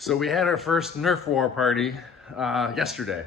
So we had our first Nerf War party uh, yesterday.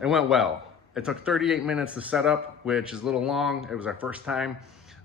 It went well. It took 38 minutes to set up, which is a little long. It was our first time.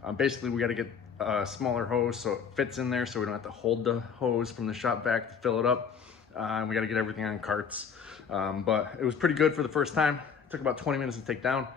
Um, basically, we got to get a smaller hose so it fits in there so we don't have to hold the hose from the shop vac to fill it up. Uh, and we got to get everything on carts. Um, but it was pretty good for the first time. It took about 20 minutes to take down.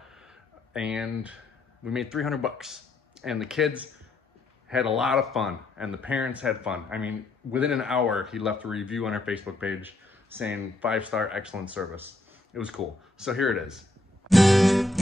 And we made 300 bucks. And the kids had a lot of fun and the parents had fun. I mean, within an hour, he left a review on our Facebook page saying five star excellent service. It was cool. So here it is.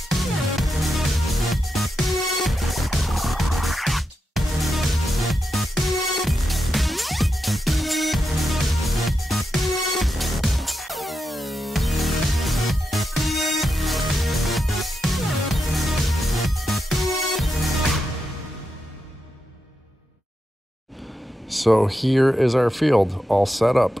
So here is our field all set up.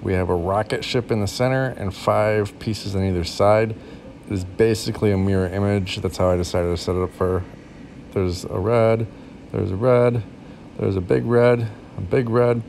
We have a rocket ship in the center and five pieces on either side. It is basically a mirror image. That's how I decided to set it up for. There's a red, there's a red, there's a big red, a big red,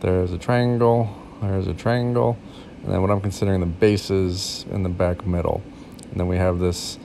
there's a triangle, there's a triangle, and then what I'm considering the bases in the back middle. And then we have this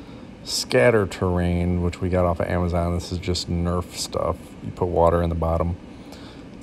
scatter terrain, which we got off of Amazon. This is just Nerf stuff. You put water in the bottom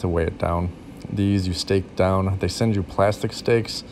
to weigh it down. These you stake down. They send you plastic stakes,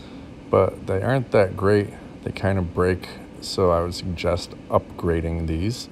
but they aren't that great. They kind of break, so I would suggest upgrading these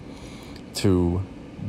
to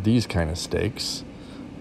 these kind of stakes.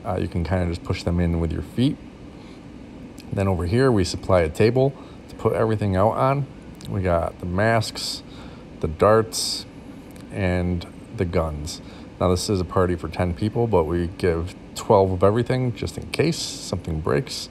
Uh, you can kind of just push them in with your feet. Then over here, we supply a table to put everything out on. We got the masks, the darts, and the guns. Now, this is a party for 10 people, but we give 12 of everything just in case something breaks.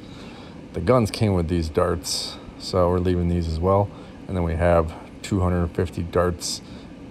The guns came with these darts, so we're leaving these as well. And then we have 250 darts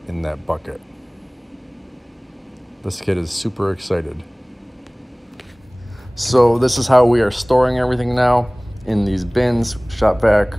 in that bucket. This kid is super excited. So this is how we are storing everything now in these bins, shop vac,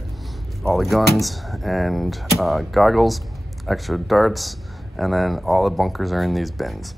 all the guns and uh, goggles, extra darts, and then all the bunkers are in these bins.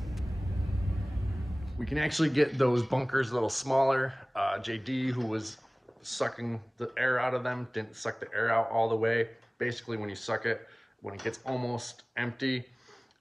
We can actually get those bunkers a little smaller. Uh, JD, who was sucking the air out of them, didn't suck the air out all the way. Basically, when you suck it, when it gets almost empty,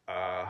uh,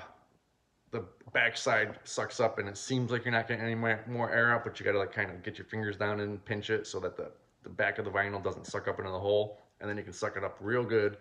the backside sucks up and it seems like you're not getting any more air out, but you gotta like kind of get your fingers down and pinch it so that the, the back of the vinyl doesn't suck up into the hole. And then you can suck it up real good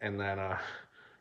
and then uh,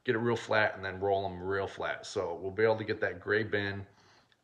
get it real flat and then roll them real flat. So we'll be able to get that gray bin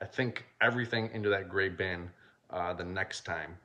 I think everything into that gray bin uh, the next time.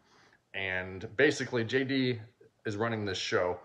And basically, JD is running this show.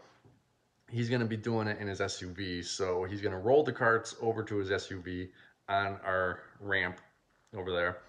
He's going to be doing it in his SUV. So he's going to roll the carts over to his SUV on our ramp over there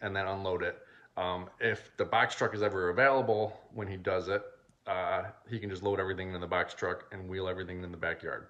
and then unload it. Um, if the box truck is ever available when he does it, uh, he can just load everything in the box truck and wheel everything in the backyard.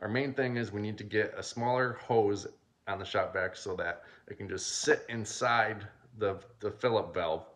Our main thing is we need to get a smaller hose on the shop vac so that it can just sit inside the, the Phillip valve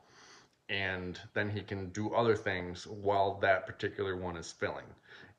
and then he can do other things while that particular one is filling.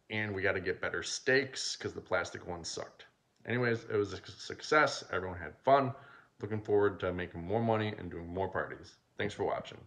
And we got to get better stakes because the plastic one sucked. Anyways, it was a success. Everyone had fun. Looking forward to making more money and doing more parties. Thanks for watching.